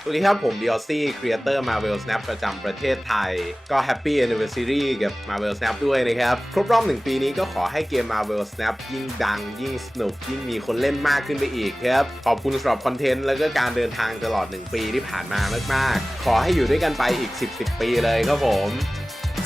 สวัสดีครับ ผม d ิออซี่ครีเอเตอร์ Marvel Snap ประจำประเทศไทย ก็ Happy Anniversary กับ Marvel Snap ด้วยนะครับ ครบรอบ1ปีนี้ก็ขอให้เกม Marvel Snap ยิ่งดัง ยิ่งสนุก ยิ่งมีคนเล่นมากขึ้นไปอีกครับ ขอบคุณสำหรับคอนเทนต์ แล้วก็การเดินทางตลอด 1 ปีที่ผ่านมามาก ๆ ขอให้อยู่ด้วยกันไปอีก 10 10 ปีเลยครับผม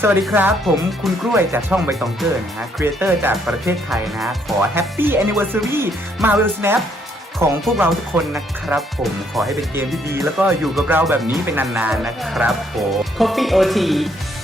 สวัสดีครับ ผมคุณกล้วยจากช่องใบตองเกอร์นะฮะครีเอเตอร์จากประเทศไทยนะฮะขอ Happy Anniversary Marvel Snap ของพวกเราทุกคนนะครับ ผมขอให้เป็นเกมที่ดี แล้วก็อยู่กับเราแบบนี้เป็นนานๆนะครับผม Coffee OT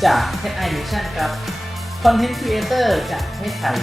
จาก Head Mission ครับ Content Creator จากประเทศไทย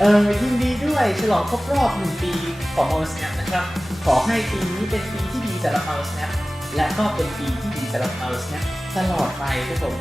เอ่อยินดีด้วยฉลองครบรอบ1ปีของ m o s n a p นะครับ ขอให้ปีนี้เป็นปีที่ดีสำหรับ m o s n a p และก็เป็นปีที่ดีสำหรับ m o s n a p ตลอดไปครับผม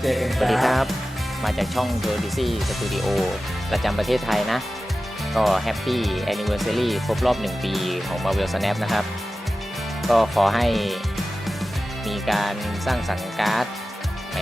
เจอกันสวัสดีครับ มาจากช่อง d o d y c y Studio ประจำประเทศไทยนะ ก็แฮปปี้แอนนิเวอร์ซ r รีครบรอบ 1 ปีของ Marvel Snap นะครับ ก็ขอให้มีการสร้างสรรค์การ์ด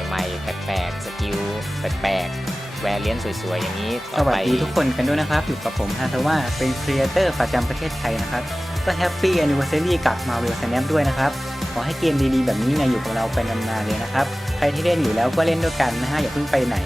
ใหม่ๆ แปลกๆ สกิลแปลกๆ แวรเลียนสวยๆ อย่างนี้ต่อวัสไป ดีทุกคนกันด้วยนะครับ อยู่กับผมฮาทว่าเป็นครีเอเตอร์ประจำประเทศไทยนะครับ ก็แฮปปี้แอนนิเวอร์ซ r รีกับ Marvel Snap ด้วยนะครับ ขอให้เกมดีๆ แบบนี้เนี่ยอยู่กับเราไปนานๆเลยนะครับ ใครที่เล่นอยู่แล้วก็เล่นด้วยกันนะฮะ อย่าเพิ่งไปไหน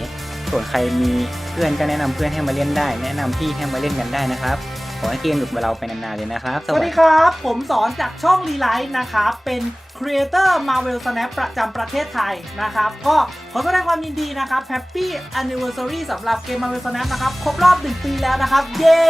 ส่วนใครมีเพื่อนก็แนะนำเพื่อนให้มาเล่นได้ แนะนำพี่ให้มาเล่นกันได้นะครับ ขอให้เกมหลุดมาเราไปนานๆเลยนะครับ สวัสดีครับ ผมสอนจากช่องรีไลท์นะครับ เป็นครีเอเตอร์ Marvel Snap ประจำประเทศไทยนะครับ ก็ขอแสดงความยินดีนะครับ Happy Anniversary สำหรับเกม Marvel Snap นะครับ ครบรอบ 1 ปีแล้วนะครับ เย้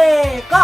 ก็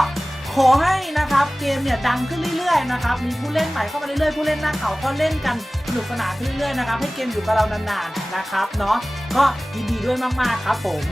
ขอให้นะครับเกมเนี่ยดังขึ้นเรื่อยๆนะครับมีผู้เล่นใหม่เข้ามาเรื่อยๆผู้เล่นหน้าเก่าก็เล่นกันสนุกสนานขึ้นเรื่อยๆนะครับให้เกมอยู่กับเรานานๆนะครับเนาะก็ยินดีด้วยมากๆครับผม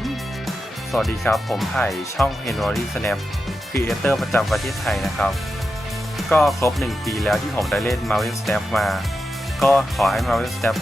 สวัสดีครับผมไผ่ช่อง Henry Snap Creator ประจำประเทศไทยนะครับ ก็ครบ 1 ปีแล้วที่ผมได้เล่น Marvel Snap มา ก็ขอให้ Marvel Snap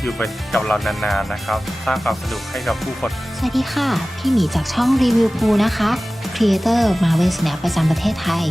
อยู่เป็นกับเรานานๆนะครับ สร้างความสนุกให้กับผู้คน สวัสดีค่ะ พี่หมีจากช่องรีวิวพูนะคะ Creator Marvel Snap ประจำประเทศไทย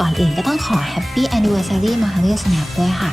ก่อนอื่นก็ต้องขอ Happy Anniversary Marvel Snap ด้วยค่ะ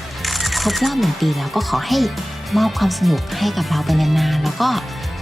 ครบรอบหนึ่งปีแล้วก็ขอให้มอบความสนุกให้กับเราไปนานๆ แล้วก็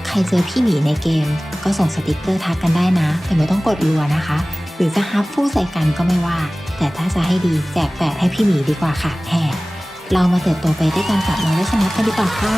ใครเจอพี่หมีในเกม ก็ส่งสติกเกอร์ทักกันได้นะ แต่ไม่ต้องกดรัวนะคะ หรือจะฮับฟู่ใส่กันก็ไม่ว่า แต่ถ้าจะให้ดีแจกแปดให้พี่หมีดีกว่าค่ะแห่เรามาเติบโตไปด้วยกันกับ Marvel Snap กันดีกว่าค่ะ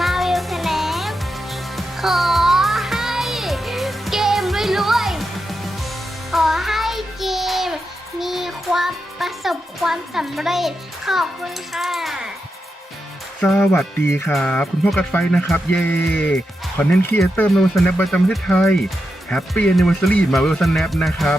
Marvel Snap ขอให้เกมรวยๆขอให้เกม มีความประสบความสำเร็จ ขอบคุณค่ะ สวัสดีครับ คุณพ่อกัดไฟนะครับ เย่คอนเทนต์ครีเอเตอร์มาวิลสแนปประจำประเทศไทย Happy Anniversary มาวิลสแนปนะครับ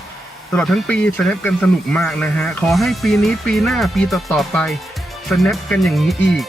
ตลอดทั้งปีสแนปกันสนุกมากนะฮะ ขอให้ปีนี้ปีหน้าปีต่อๆไปสแนปกันอย่างนี้อีก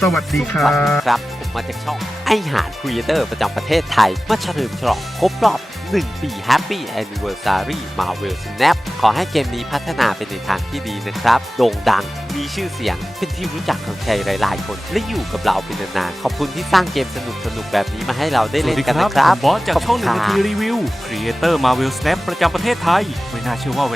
สวัสดีครัสวัสดีบ ครับผ มมาจากช่องไอหานครีเอเตอร์ประจำประเทศไทย มาเฉลิมฉลองครบรอบ 1 ปี Happy Anniversary Marvel Snap ขอให้เกมนี้พัฒนาไปในทางที่ดีนะครับ โด่งดังมีชื่อเสียงเป็นที่รู้จักของใครหลาย ๆ คน และอยู่กับเราเป็นนานๆขอบคุณที่สร้างเกมสนุกๆแบบนี้มาให้เราได้เล่นกันนะครับผมบอสจากช่องหนึ่งขนาบทีคุณครับรีวิว Creator Marvel Snap ประจำประเทศไทย ไม่น่าเชื่อว่าเว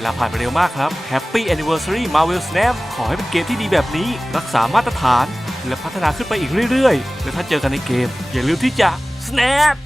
ลาผ่านไปเร็วมากครับ Happy Anniversary Marvel Snap ขอให้เป็นเกมที่ดีแบบนี้ รักษามาตรฐาน และพัฒนาขึ้นไปอีกเรื่อยๆ และถ้าเจอกันในเกม อย่าลืมที่จะ Snap